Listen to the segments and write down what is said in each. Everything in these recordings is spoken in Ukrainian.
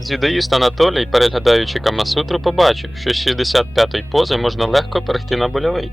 Дзюдоїст Анатолій, переглядаючи Камасутру, побачив, що з 65-ї пози можна легко перейти на больовий.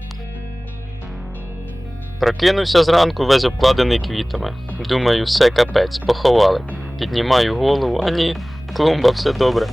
Прокинувся зранку весь обкладений квітами. Думаю, все капець, поховали. Піднімаю голову, а ні, клумба, все добре.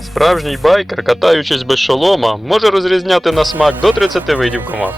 Справжній байкер, катаючись без шолома, може розрізняти на смак до 30 видів комах.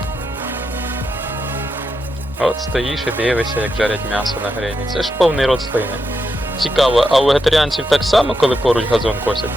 От стоїш і дивишся, як жарять м'ясо на грині. Це ж повний рот слини. Цікаво, а у вегетаріанців так само, коли поруч газон косять?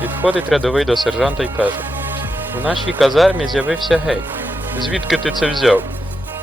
Підходить рядовий до сержанта і каже: У нашій казармі з'явився гей. Звідки ти це взяв?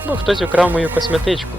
Бо хтось украв мою косметичку.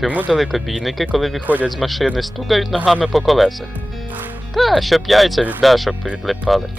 Чому далекобійники, коли виходять з машини, стукають ногами по колесах? Та, щоб яйця від дашок відлипали.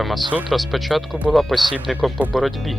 Камасутра спочатку була посібником по боротьбі,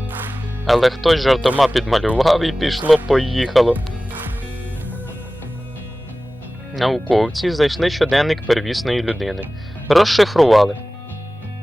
але хтось жартома підмалював і пішло-поїхало. Науковці знайшли щоденник первісної людини, розшифрували.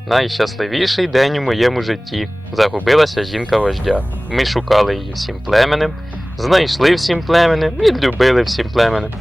Найщасливіший день у моєму житті. Загубилася жінка вождя. Ми шукали її всім племенем, знайшли всім племенем, відлюбили всім племенем.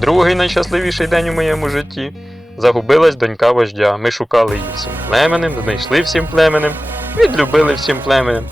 Другий найщасливіший день у моєму житті. Загубилась донька вождя. Ми шукали її всім племенем, знайшли всім племенем, відлюбили всім племенем.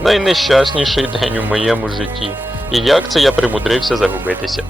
Найнещасніший день у моєму житті. І як це я примудрився загубитися?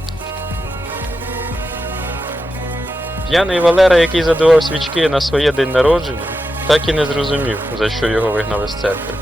П'яний Валера, який задував свічки на своє день народження, так і не зрозумів, за що його вигнали з церкви.